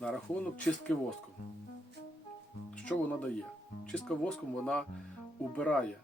на рахунок чистки воском. Що вона дає? Чистка воском вона убирає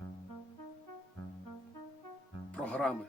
програми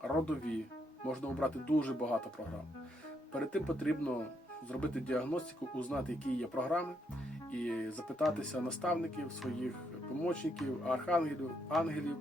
родові. Можна обрати дуже багато програм. Перед тим потрібно зробити діагностику, узнати, які є програми, і запитатися наставників, своїх помічників, архангелів, ангелів,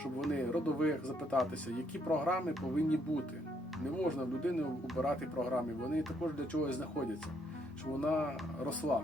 щоб вони родових запитатися, які програми повинні бути. Не можна в людини обирати програми. Вони також для чогось знаходяться, щоб вона росла.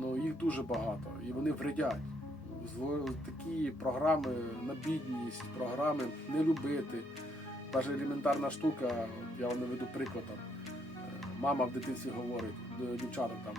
Ну їх дуже багато, і вони вредять. Такі програми на бідність, програми не любити. Навіть елементарна штука, я вам наведу приклад. Там, е, мама в дитинстві говорить до дівчаток там,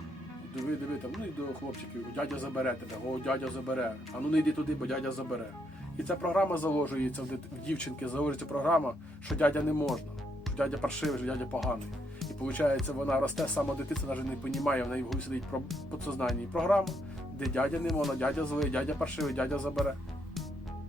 диви, диви там, ну і до хлопчиків, дядя забере тебе, о, дядя забере, а ну не йди туди, бо дядя забере. І ця програма заложується в, дівчинки, заложується програма, що дядя не можна, що дядя паршивий, що дядя поганий. І виходить, вона росте сама дитинства, навіть не розуміє, в неї в голові сидить про підсознання програма, де дядя не можна, дядя злий, дядя паршивий, дядя забере.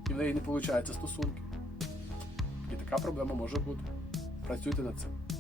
І в неї не виходить стосунки. І така проблема може бути. Працюйте над цим.